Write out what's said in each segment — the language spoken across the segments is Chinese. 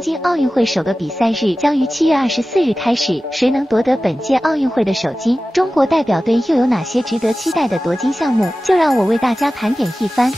东京奥运会首个比赛日将于七月二十四日开始，谁能夺得本届奥运会的首金？中国代表队又有哪些值得期待的夺金项目？就让我为大家盘点一番。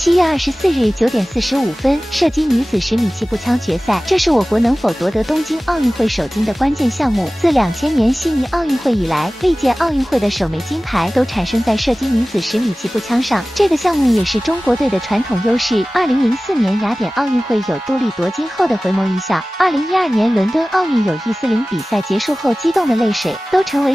七月二十四日九点四十五分，射击女子十米气步枪决赛，这是我国能否夺得东京奥运会首金的关键项目。自两千年悉尼奥运会以来，历届奥运会的首枚金牌都产生在射击女子十米气步枪上，这个项目也是中国队的传统优势。二零零四年雅典奥运会有杜丽夺金后的回眸一笑，二零一二年伦敦奥运有易思玲比赛结束后激动的泪水，都成为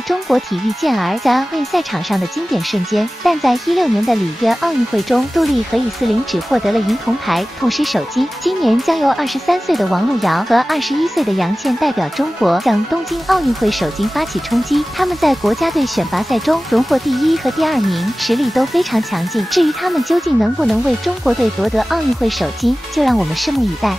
中国体育健儿在奥运赛场上的经典瞬间。但在一六年的里约奥运会中，杜丽和易思玲只获得了银铜牌，痛失首金。今年将由二十三岁的王璐瑶和二十一岁的杨倩代表中国向东京奥运会首金发起冲击。他们在国家队选拔赛中荣获第一和第二名，实力都非常强劲。至于他们究竟能不能为中国队夺得奥运会首金，就让我们拭目以待。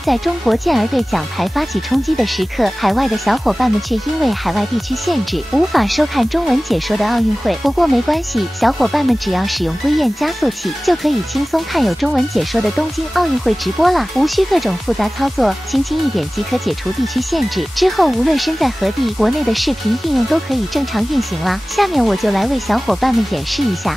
在中国健儿队奖牌发起冲击的时刻，海外的小伙伴们却因为海外地区限制，无法收看中文解说的奥运会。不过没关系，小伙伴们只要使用归雁加速器，就可以轻松看有中文。解说的东京奥运会直播啦，无需各种复杂操作，轻轻一点即可解除地区限制。之后无论身在何地，国内的视频应用都可以正常运行啦。下面我就来为小伙伴们演示一下，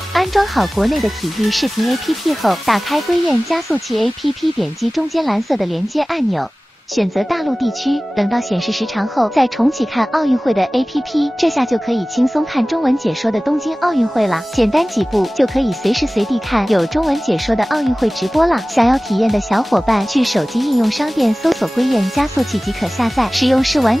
安装好国内的体育视频 APP 后，打开归雁加速器 APP，点击中间蓝色的连接按钮。选择大陆地区，等到显示时长后再重启看奥运会的 APP，这下就可以轻松看中文解说的东京奥运会了。简单几步就可以随时随地看有中文解说的奥运会直播了。想要体验的小伙伴，去手机应用商店搜索“归雁加速器”即可下载，使用是完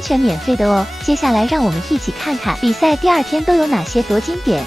全免费的哦。接下来让我们一起看看比赛第二天都有哪些夺金点。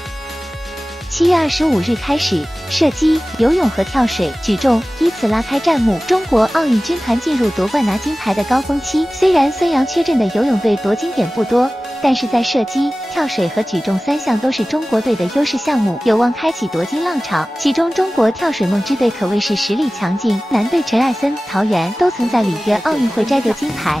七月二十五日开始，射击、游泳和跳水、举重依次拉开战幕，中国奥运军团进入夺冠拿金牌的高峰期。虽然孙杨缺阵的游泳队夺金点不多，但是在射击、跳水和举重三项都是中国队的优势项目，有望开启夺金浪潮。其中，中国跳水梦之队可谓是实力强劲，男队陈艾森、陶源都曾在里约奥运会摘得金牌。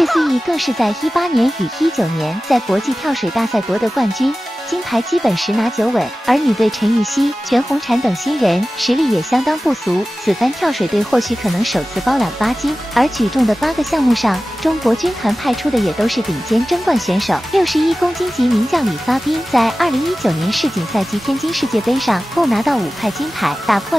谢思义更是在一八年与一九年在国际跳水大赛夺得冠军。金牌基本十拿九稳，而女队陈芋汐、全红婵等新人实力也相当不俗，此番跳水队或许可能首次包揽八金。而举重的八个项目上，中国军团派出的也都是顶尖争冠选手。六十一公斤级名将李发彬在二零一九年世锦赛及天津世界杯上共拿到五块金牌，打破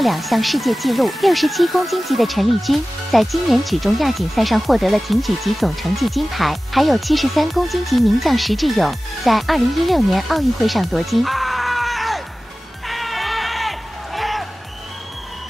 两项世界纪录。六十七公斤级的陈丽君在今年举重亚锦赛上获得了挺举级总成绩金牌，还有七十三公斤级名将石智勇在二零一六年奥运会。会上夺金，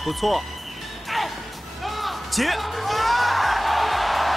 不错，接，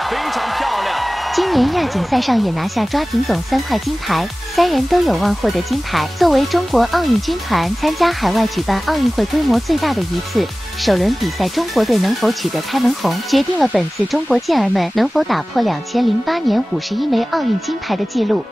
非常漂亮。今年亚锦赛上也拿下抓艇总三块金牌，三人都有望获得金牌。作为中国奥运军团参加海外举办奥运会规模最大的一次，首轮比赛中国队能否取得开门红，决定了本次中国健儿们能否打破两千零八年五十一枚奥运金牌的纪录。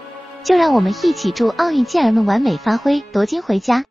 就让我们一起祝奥运健儿们完美发挥，夺金回家。